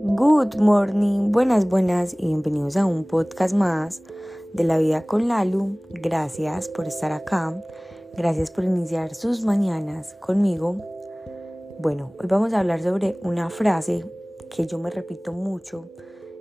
Good morning, buenas, buenas y bienvenidos a un podcast más de la vida con Lalu. Gracias por estar acá, gracias por iniciar sus mañanas conmigo. Bueno, hoy vamos a hablar sobre una frase que yo me repito mucho,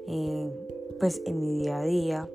eh, pues en mi día a día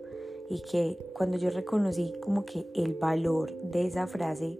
y que cuando yo reconocí como que el valor de esa frase,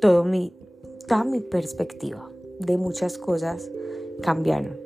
todo mi, mi perspectiva de muchas cosas cambiaron.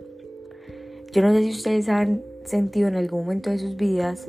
Yo no sé si ustedes han sentido en algún momento de sus vidas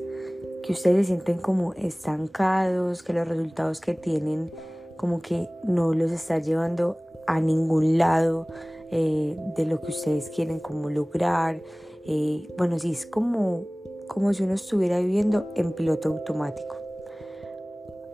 que ustedes se sienten como estancados, que los resultados que tienen como que no los está llevando a ningún lado eh, de lo que ustedes quieren como lograr. Eh, bueno, sí, es como, como si uno estuviera viviendo en piloto automático.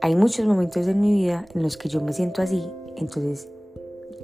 Hay muchos momentos en mi vida en los que yo me siento así, entonces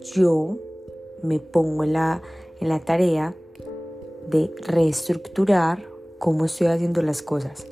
yo me pongo en la, en la tarea de reestructurar cómo estoy haciendo las cosas.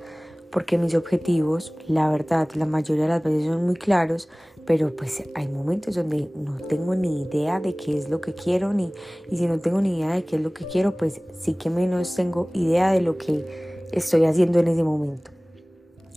Porque mis objetivos, la verdad, la mayoría de las veces son muy claros, pero pues hay momentos donde no tengo ni idea de qué es lo que quiero, ni, y si no tengo ni idea de qué es lo que quiero, pues sí que menos tengo idea de lo que estoy haciendo en ese momento.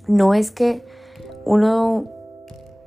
No es que uno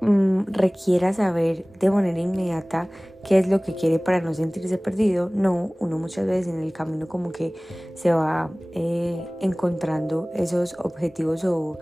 mm, requiera saber de manera inmediata qué es lo que quiere para no sentirse perdido. No, uno muchas veces en el camino como que se va eh, encontrando esos objetivos o,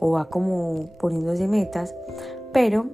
o va como poniéndose metas, pero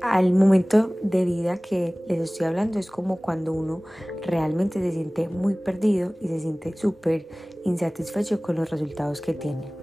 al momento de vida que les estoy hablando es como cuando uno realmente se siente muy perdido y se siente súper insatisfecho con los resultados que tiene.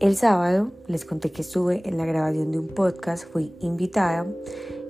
El sábado les conté que estuve en la grabación de un podcast, fui invitada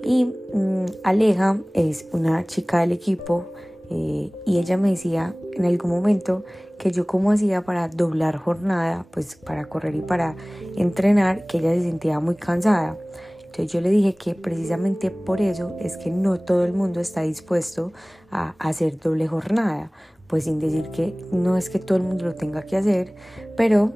y mm, Aleja es una chica del equipo eh, y ella me decía en algún momento que yo como hacía para doblar jornada, pues para correr y para entrenar, que ella se sentía muy cansada. Entonces yo le dije que precisamente por eso es que no todo el mundo está dispuesto a hacer doble jornada, pues sin decir que no es que todo el mundo lo tenga que hacer, pero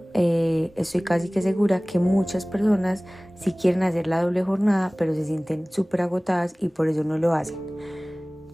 eh, estoy casi que segura que muchas personas sí quieren hacer la doble jornada, pero se sienten súper agotadas y por eso no lo hacen.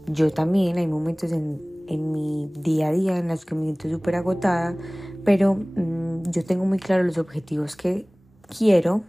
Yo también hay momentos en, en mi día a día en los que me siento súper agotada, pero mm, yo tengo muy claro los objetivos que quiero,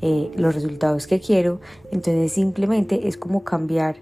eh, los resultados que quiero, entonces simplemente es como cambiar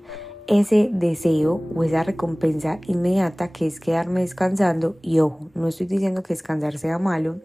ese deseo o esa recompensa inmediata que es quedarme descansando. Y ojo, no estoy diciendo que descansar sea malo,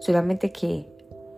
solamente que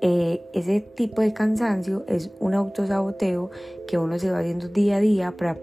eh, ese tipo de cansancio es un autosaboteo que uno se va haciendo día a día para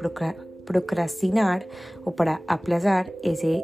procrastinar o para aplazar ese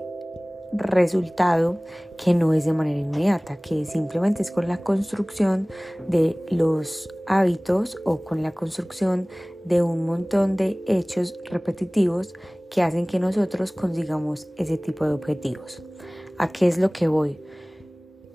resultado que no es de manera inmediata, que simplemente es con la construcción de los hábitos o con la construcción de un montón de hechos repetitivos que hacen que nosotros consigamos ese tipo de objetivos. ¿A qué es lo que voy?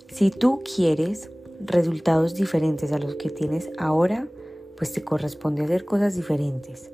Si tú quieres resultados diferentes a los que tienes ahora, pues te corresponde hacer cosas diferentes.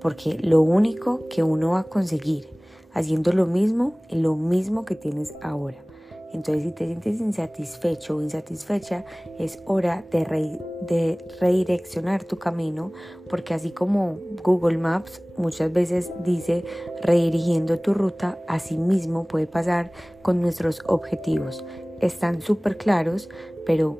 Porque lo único que uno va a conseguir haciendo lo mismo, lo mismo que tienes ahora. Entonces, si te sientes insatisfecho o insatisfecha, es hora de, de, redireccionar tu camino, porque así como Google Maps muchas veces dice redirigiendo tu ruta, así mismo puede pasar con nuestros objetivos. Están súper claros, pero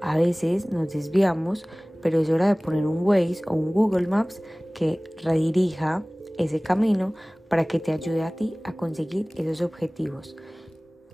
a veces nos desviamos, pero es hora de poner un Waze o un Google Maps que redirija ese camino para que te ayude a ti a conseguir esos objetivos.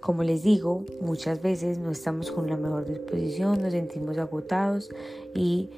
Como les digo, muchas veces no estamos con la mejor disposición, nos sentimos agotados y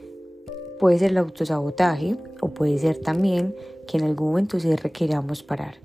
puede ser el autosabotaje o puede ser también que en algún momento sí requeramos parar.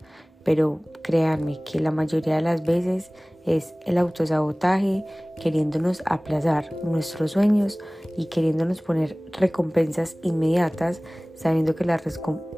Pero créanme que la mayoría de las veces es el autosabotaje queriéndonos aplazar nuestros sueños y queriéndonos poner recompensas inmediatas, sabiendo que la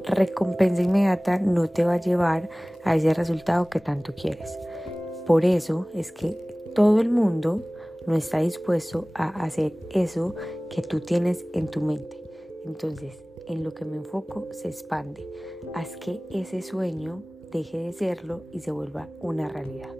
recompensa inmediata no te va a llevar a ese resultado que tanto quieres. Por eso es que todo el mundo no está dispuesto a hacer eso que tú tienes en tu mente. Entonces, en lo que me enfoco se expande. Haz que ese sueño deje de serlo y se vuelva una realidad.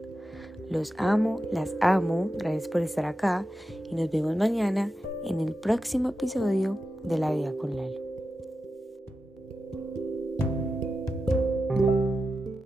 Los amo, las amo, gracias por estar acá y nos vemos mañana en el próximo episodio de La Vida con Lalo.